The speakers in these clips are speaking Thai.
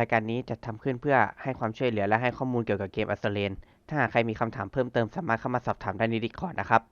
รายการนี้จะทำขึ้นเพื่อให้ความช่วยเหลือและให้ข้อมูลเกี่ยวกับเกมอัสเลนถ้าหากใครมีคำถามเพิ่มเติมสามารถเข้ามาสอบถามได้ในดิสคอร์ดนะครับ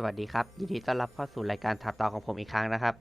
สวัสดีครับ ยินดีต้อนรับเข้าสู่รายการถามตอบของผมอีกครั้งนะครับ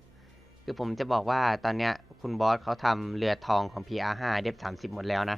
คือผมจะบอกว่าตอนเนี้ยคุณบอสเขาทำเรือทองของ PR5 เดฟ30 หมดแล้วนะ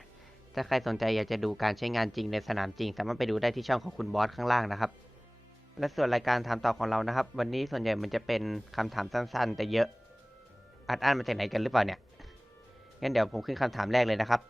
ถ้าใครสนใจอยากจะดูการใช้งานจริงในสนามจริง สามารถไปดูได้ที่ช่องของคุณบอสข้างล่างนะครับ และส่วนรายการถามตอบของเรานะครับ วันนี้ส่วนใหญ่มันจะเป็นคำถามสั้นๆ แต่เยอะ อัดอั้นมาจากไหนกันหรือเปล่าเนี่ยงั้นเดี๋ยวผมขึ้นคำถามแรกเลยนะครับ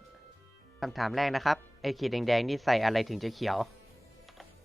คำถามแรกนะครับไอ้ขีดแดงๆนี่ใส่อะไรถึงจะเขียว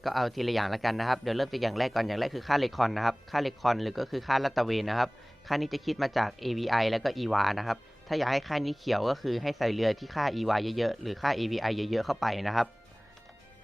ก็เอาทีละอย่างละกันนะครับ เดี๋ยวเริ่มจากอย่างแรกก่อน อย่างแรกคือค่าเลคอนนะครับ ค่าเลคอนหรือก็คือค่าลาดตเวนนะครับ ค่านี้จะคิดมาจาก AVI แล้วก็ EVA นะครับ ถ้าอยากให้ค่านี้เขียวก็คือให้ใส่เรือที่ค่า EVA เยอะๆ หรือค่า AVI เยอะๆ เข้าไปนะครับ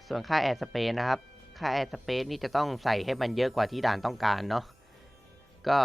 ส่วนค่า Air Space นะครับ ค่า Air Space นี่จะต้องใส่ให้มันเยอะกว่าที่ด่านต้องการเนาะ ก็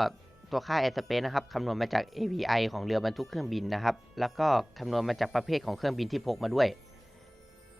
ตัวค่า Air Space นะครับคำนวณมาจาก AVI ของเรือบรรทุกเครื่องบินนะครับ แล้วก็คำนวณมาจากประเภทของเครื่องบินที่พกมาด้วย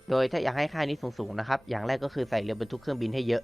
โดยถ้าอยากให้ค่านี้สูงๆนะครับ อย่างแรกก็คือใส่เรือบรรทุกเครื่องบินให้เยอะ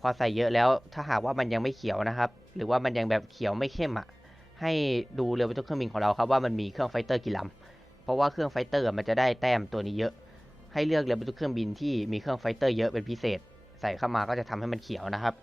พอใส่เยอะแล้วถ้าหากว่ามันยังไม่เขียวนะครับ หรือว่ามันยังแบบเขียวไม่เข้มอะ ให้ดูเรือบรรทุกเครื่องบินของเราครับว่ามันมีเครื่องไฟเตอร์กี่ลำเพราะว่าเครื่องไฟเตอร์มันจะได้แต้มตัวนี้เยอะ ให้เลือกเรือบรรทุกเครื่องบินที่มีเครื่องไฟเตอร์เยอะเป็นพิเศษ ใส่เข้ามาก็จะทำให้มันเขียวนะครับ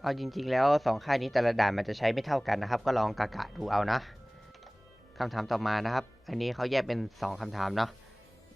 เอาจริง ๆ แล้วสองค่ายนี้แต่ละด่านมันจะใช้ไม่เท่ากันนะครับ ก็ลองกะกะดูเอานะคำถามต่อมานะครับ อันนี้เขาแยกเป็นสองคำถามเนาะ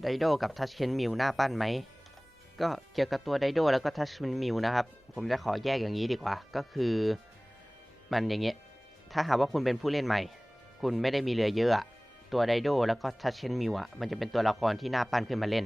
ไดโดกับทัชเชนมิวหน้าปั้นไหม ก็เกี่ยวกับตัวไดโดแล้วก็ทัชเชนมิวนะครับ ผมจะขอแยกอย่างนี้ดีกว่า ก็คือมันอย่างเงี้ย ถ้าหากว่าคุณเป็นผู้เล่นใหม่ คุณไม่ได้มีเรือเยอะ ตัวไดโดแล้วก็ทัชเชนมิวอะ มันจะเป็นตัวละครที่น่าปั้นขึ้นมาเล่น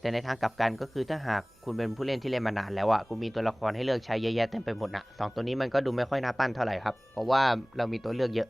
แต่ในทางกลับกันก็คือถ้าหากคุณเป็นผู้เล่นที่เล่นมานานแล้วอะ คุณมีตัวละครให้เลือกใช้เยอะแยะเต็มไปหมดนะสองตัวนี้มันก็ดูไม่ค่อยน่าปั้นเท่าไหร่ครับ เพราะว่าเรามีตัวเลือกเยอะ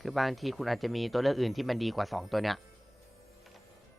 คือบางทีคุณอาจจะมีตัวเลือกอื่นที่มันดีกว่าสองตัวเนี้ย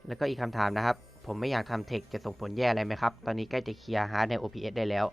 แล้วก็อีกคำถามนะครับ ผมไม่อยากทำเทคจะส่งผลแย่อะไรไหมครับ ตอนนี้ใกล้จะเคลียร์ฮาร์ดใน OPS ได้แล้ว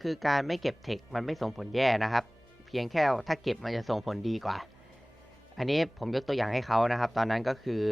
คือการไม่เก็บเทคมันไม่ส่งผลแย่นะครับ เพียงแค่ถ้าเก็บมันจะส่งผลดีกว่า อันนี้ผมยกตัวอย่างให้เขานะครับ ตอนนั้นก็คือ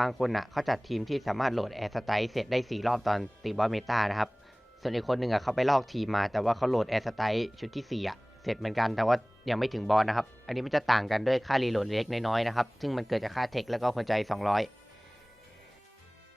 บางคนอะเขาจัดทีมที่สามารถโหลดแอร์สไตล์เสร็จได้ 4 รอบตอนตีบอสเมตานะครับ ส่วนอีกคนหนึ่งอะเขาไปลอกทีมมา แต่ว่าเขาโหลดแอร์สไตล์ชุดที่4อะเสร็จเหมือนกันแต่ว่ายังไม่ถึงบอสนะครับ อันนี้มันจะต่างกันด้วยค่ารีโหลดเล็กน้อยๆนะครับ ซึ่งมันเกิดจากค่าเทคแล้วก็หัวใจ 200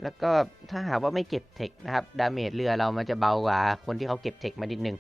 แล้วก็ถ้าหากว่าไม่เก็บเทคนะครับดาเมจเรือเรามันจะเบากว่าคนที่เขาเก็บเทคมานิดนึง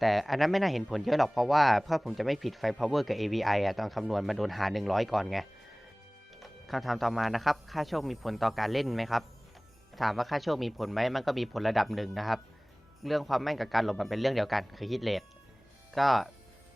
แต่อันนั้นไม่น่าเห็นผลเยอะหรอกเพราะว่าถ้าผมจะไม่ผิดไฟ power กับ AVI อะตอนคำนวณมาโดนหาร100 ก่อนไงคำถามต่อมานะครับ ค่าโชคมีผลต่อการเล่นไหมครับ ถามว่าค่าโชคมีผลไหมมันก็มีผลระดับหนึ่งนะครับ เรื่องความแม่นกับการหลบมันเป็นเรื่องเดียวกันคือฮิตเลทก็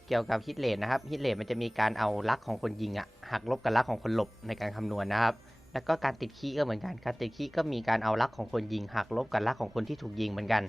เกี่ยวกับฮิตเลทนะครับฮิตเลทมันจะมีการเอาลักของคนยิงอะหักลบกับลักของคนหลบในการคำนวณนะครับ แล้วก็การติดคีย์ก็เหมือนกัน การติดคีย์ก็มีการเอาลักของคนยิงหักลบกับลักของคนที่ถูกยิงเหมือนกัน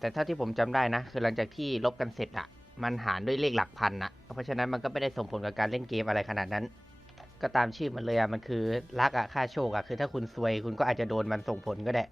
แต่เท่าที่ผมจำได้นะ คือหลังจากที่ลบกันเสร็จอะมันหารด้วยเลขหลักพันนะเพราะฉะนั้นมันก็ไม่ได้ส่งผลกับการเล่นเกมอะไรขนาดนั้น ก็ตามชื่อมันเลยอะมันคือลักอะค่าโชคอะคือถ้าคุณซวยคุณก็อาจจะโดนมันส่งผลก็ได้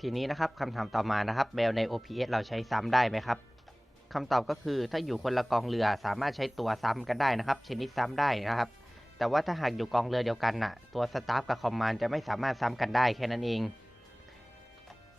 ทีนี้นะครับคำถามต่อมานะครับแมวใน OPS เราใช้ซ้ำได้ไหมครับคำตอบก็คือถ้าอยู่คนละกองเรือสามารถใช้ตัวซ้ำกันได้นะครับ ชนิดซ้ำได้นะครับ แต่ว่าถ้าหากอยู่กองเรือเดียวกันน่ะ ตัวสตาฟกับคอมมานด์จะไม่สามารถซ้ำกันได้แค่นั้นเอง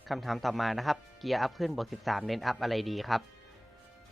คำถามต่อมานะครับเกียร์อัพขึ้นบวก13 เน้นอัพอะไรดีครับ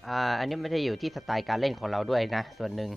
อ่าอันนี้ไม่ได้อยู่ที่สไตล์การเล่นของเราด้วยนะ ส่วนหนึ่ง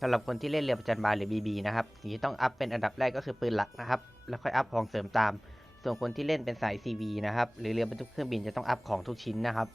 สำหรับคนที่เล่นเรือประจันบานหรือ BB นะครับสิ่งที่ต้องอัพเป็นอันดับแรกก็คือปืนหลักนะครับ แล้วค่อยอัพของเสริมตาม ส่วนคนที่เล่นเป็นสาย CV นะครับ หรือเรือบรรทุกเครื่องบินจะต้องอัพของทุกชิ้นนะครับ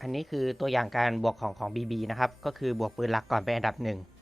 อันนี้คือตัวอย่างการบวกของของ BB นะครับ ก็คือบวกปืนหลักก่อนเป็นอันดับ1บ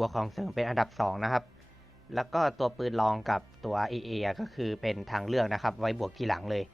วกของเสริมเป็นอันดับ 2 นะครับ แล้วก็ตัวปืนรองกับตัว AA อก็คือเป็นทางเลือกนะครับ ไว้บวกทีหลังเลย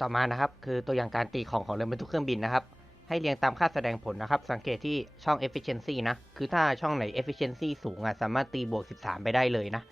ต่อมานะครับ คือตัวอย่างการตีของของเรือบรรทุกเครื่องบินนะครับ ให้เรียงตามค่าแสดงผลนะครับ สังเกตที่ช่อง efficiency นะ คือถ้าช่องไหน efficiency สูงอะสามารถตีบวก 13 ไปได้เลยนะ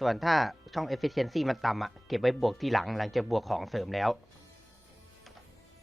ส่วนถ้าช่อง efficiency มันต่ำอะเก็บไว้บวกทีหลังหลังจากบวกของเสริมแล้ว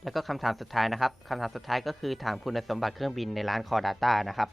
แล้วก็คำถามสุดท้ายนะครับคำถามสุดท้ายก็คือถามคุณสมบัติเครื่องบินในร้าน Core Data นะครับ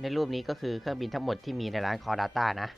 ในรูปนี้ก็คือเครื่องบินทั้งหมดที่มีในร้าน Core Data นะ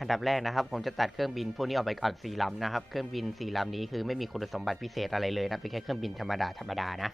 อันดับแรกนะครับ ผมจะตัดเครื่องบินพวกนี้ออกไปก่อนสี่ลำนะครับ เครื่องบินสี่ลำนี้คือไม่มีคุณสมบัติพิเศษอะไรเลยนะ เป็นแค่เครื่องบินธรรมดาธรรมดานะ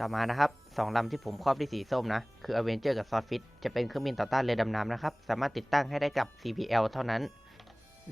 ต่อมานะครับสองลำที่ผมครอบด้วยสีส้มนะ คือ Avenger กับ Swordfish จะเป็นเครื่องบินต่อต้านเรือดำน้ำนะครับ สามารถติดตั้งให้ได้กับ CPL เท่านั้น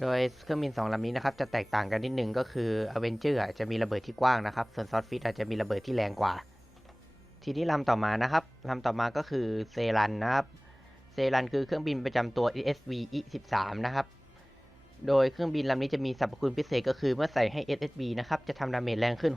โดยเครื่องบินสองลำนี้นะครับจะแตกต่างกันนิดนึงก็คือ Avenger อะจะมีระเบิดที่กว้างนะครับ ส่วน Swordfish อาจจะมีระเบิดที่แรงกว่า ทีนี้ลำต่อมานะครับลำต่อมาก็คือเซรันนะครับ เซรันคือเครื่องบินประจำตัว SSV E13 นะครับ โดยเครื่องบินลำนี้จะมีสรรพคุณพิเศษก็คือเมื่อใส่ให้ SSV นะครับ จะทำดาเมจแรงขึ้น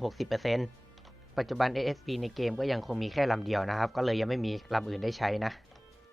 60%ปัจจุบัน SSV ในเกมก็ยังคงมีแค่ลำเดียวนะครับ ก็เลยยังไม่มีลำอื่นได้ใช้นะ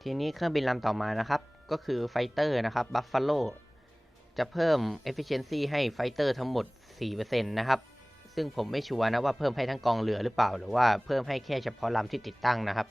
ทีนี้เครื่องบินลำต่อมานะครับ ก็คือไฟเตอร์นะครับ Buffalo จะเพิ่ม efficiency ให้ไฟเตอร์ทั้งหมด 4%นะครับ ซึ่งผมไม่ชัวร์นะว่าเพิ่มให้ทั้งกองเรือหรือเปล่า หรือว่าเพิ่มให้แค่เฉพาะลำที่ติดตั้งนะครับ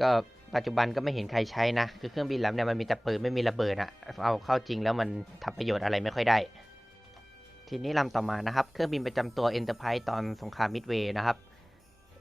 ก็ปัจจุบันก็ไม่เห็นใครใช้นะ คือเครื่องบินลำเนี่ยมันมีแต่ปืนไม่มีระเบิดอะเอาเข้าจริงแล้วมันทำประโยชน์อะไรไม่ค่อยได้ ทีนี้ลำต่อมานะครับ เครื่องบินประจำตัว Enterprise ตอนสงครามมิดเวย์นะครับ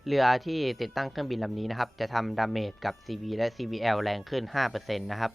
เรือที่ติดตั้งเครื่องบินลำนี้นะครับ จะทำดาเมจกับ CV และ CVL แรงขึ้น 5%นะครับ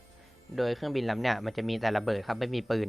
โดยเครื่องบินลำเนี่ยมันจะมีแต่ระเบิดครับไม่มีปืน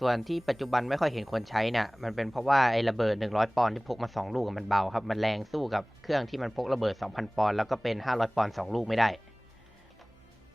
ส่วนที่ปัจจุบันไม่ค่อยเห็นคนใช้เนี่ยมันเป็นเพราะว่าไอ้ระเบิด 100 ปอนด์ที่พกมา 2 ลูกมันเบาครับ มันแรงสู้กับเครื่องที่มันพกระเบิด 2,000 ปอนด์แล้วก็เป็น 500 ปอนด์2ลูกไม่ได้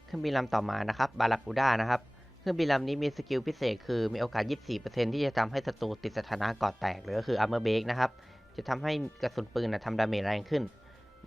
เครื่องบินลำต่อมานะครับบารากูด้านะครับเครื่องบินลำนี้มีสกิลพิเศษคือมีโอกาส 24%ที่จะทำให้ศัตรูติดสถานะก่อแตกหรือก็คือ armor break นะครับจะทำให้กระสุนปืนนะทำดาเมจแรงขึ้น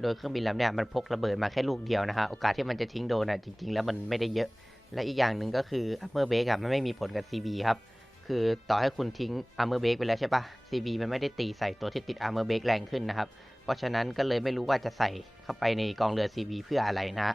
โดยเครื่องบินลำเนี่ยมันพกระเบิดมาแค่ลูกเดียวนะฮะโอกาสที่มันจะทิ้งโดนนะจริง ๆ แล้วมันไม่ได้เยอะ และอีกอย่างหนึ่งก็คือ armor break อะมันไม่มีผลกับ CB ครับ คือต่อให้คุณทิ้ง armor break ไปแล้วใช่ปะ CB มันไม่ได้ตีใส่ตัวที่ติด armor break แรงขึ้นนะครับ เพราะฉะนั้นก็เลยไม่รู้ว่าจะใส่เข้าไปในกองเรือ CB เพื่ออะไรนะ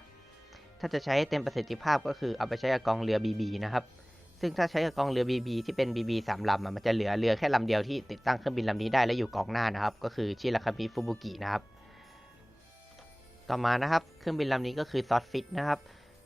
ถ้าจะใช้เต็มประสิทธิภาพก็คือเอาไปใช้กับกองเรือ BB นะครับ ซึ่งถ้าใช้กับกองเรือ BB ที่เป็น BB สามลำมันจะเหลือเรือแค่ลำเดียวที่ติดตั้งเครื่องบินลำนี้ได้และอยู่กองหน้านะครับ ก็คือชิราคามิฟูบุกินะครับ ต่อมานะครับ เครื่องบินลำนี้ก็คือซอสฟิตนะครับ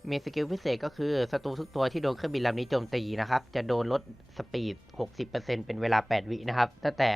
มีสกิลพิเศษก็คือศัตรูทุกตัวที่โดนเครื่องบินลำนี้โจมตีนะครับ จะโดนลดสปีด 60%เป็นเวลา 8 วินะครับ ตั้งแต่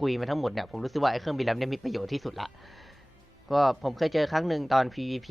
คุยมาทั้งหมดเนี่ย ผมรู้สึกว่าไอ้เครื่องบินลำนี้มีประโยชน์ที่สุดละ ก็ผมเคยเจอครั้งหนึ่งตอน PVP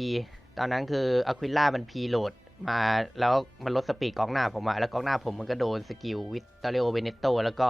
ตอนนั้นคืออควิล่ามันพีโหลดมาแล้วมันลดสปีดกองหน้าผมอะแล้วกองหน้าผมมันก็โดนสกิลวิตตอเรโอเวเนโตแล้วก็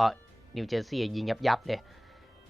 นิวเจอร์ซีย์ยิงยับยับๆเลย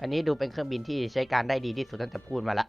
อันนี้ดูเป็นเครื่องบินที่ใช้การได้ดีที่สุดตั้งแต่พูดมาละ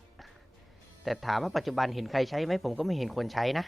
แต่ถามว่าปัจจุบันเห็นใครใช้ไหมผมก็ไม่เห็นคนใช้นะ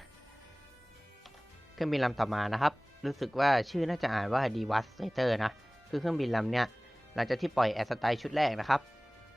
เครื่องบินลำต่อมานะครับ รู้สึกว่าชื่อน่าจะอ่านว่า d e v a s t a t o r นะ คือเครื่องบินลำเนี้ยหลังจากที่ปล่อยแอสไตล์ชุดแรกนะครับ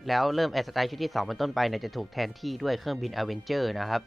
แล้วเริ่มแอสไตล์ชุดที่2เป็นต้นไปเนี่ยจะถูกแทนที่ด้วยเครื่องบิน Avenger นะครับ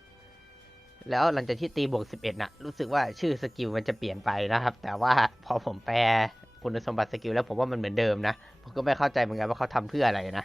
แล้วหลังจากที่ตีบวก 11น่ะรู้สึกว่าชื่อสกิลมันจะเปลี่ยนไปนะครับ แต่ว่าพอผมแปลคุณสมบัติสกิลแล้วผมว่ามันเหมือนเดิมนะ ผมก็ไม่เข้าใจเหมือนกันว่าเขาทำเพื่ออะไรนะ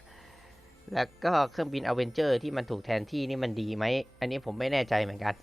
แล้วก็เครื่องบิน Avenger ที่มันถูกแทนที่นี่มันดีไหม อันนี้ผมไม่แน่ใจเหมือนกัน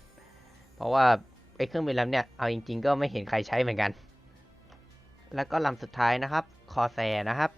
เพราะว่าไอ้เครื่องบินลำเนี่ยเอาจริงๆ ก็ไม่เห็นใครใช้เหมือนกัน แล้วก็ลำสุดท้ายนะครับคอแซนะครับ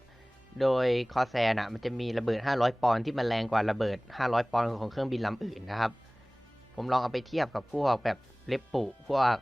โดยคอแซน่ะมันจะมีระเบิด 500 ปอนด์ที่มันแรงกว่าระเบิด 500 ปอนด์ของเครื่องบินลำอื่นนะครับ ผมลองเอาไปเทียบกับพวกแบบเล็บปุพวก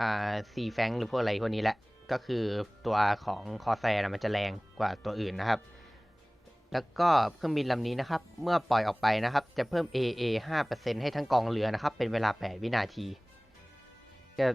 อ่าซีแฟงหรือพวกอะไรพวกนี้แหละ ก็คือตัวของคอแซนะมันจะแรงกว่าตัวอื่นนะครับ แล้วก็เครื่องบินลำนี้นะครับ เมื่อปล่อยออกไปนะครับ จะเพิ่ม AA 5%ให้ทั้งกองเรือนะครับ เป็นเวลา 8 วินาที จะ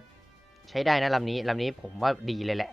ใช้ได้นะลำนี้ลำนี้ผมว่าดีเลยแหละ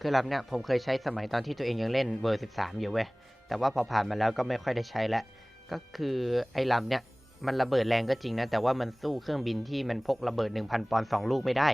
คือลำเนี้ยผมเคยใช้สมัยตอนที่ตัวเองยังเล่นเบอร์ 13 อยู่เว้ย แต่ว่าพอผ่านมาแล้วก็ไม่ค่อยได้ใช้แล้ว ก็คือไอ้ลำเนี้ยมันระเบิดแรงก็จริงนะ แต่ว่ามันสู้เครื่องบินที่มันพกระเบิด 1,000 ปอนด์2ลูกไม่ได้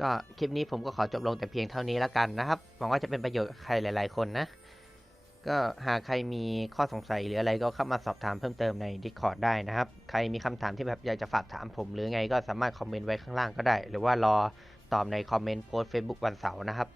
ก็คลิปนี้ผมก็ขอจบลงแต่เพียงเท่านี้แล้วกันนะครับ หวังว่าจะเป็นประโยชน์กับใครหลาย ๆ คนนะ ก็หากใครมีข้อสงสัยหรืออะไรก็เข้ามาสอบถามเพิ่มเติมใน Discord ได้นะครับ ใครมีคำถามที่แบบอยากจะฝากถามผมหรือไงก็สามารถคอมเมนต์ไว้ข้างล่างก็ได้ หรือว่ารอตอบในคอมเมนต์โพสต์ Facebook วันเสาร์นะครับ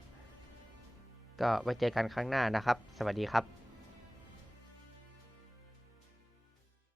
ก็ไว้เจอกันครั้งหน้านะครับ สวัสดีครับ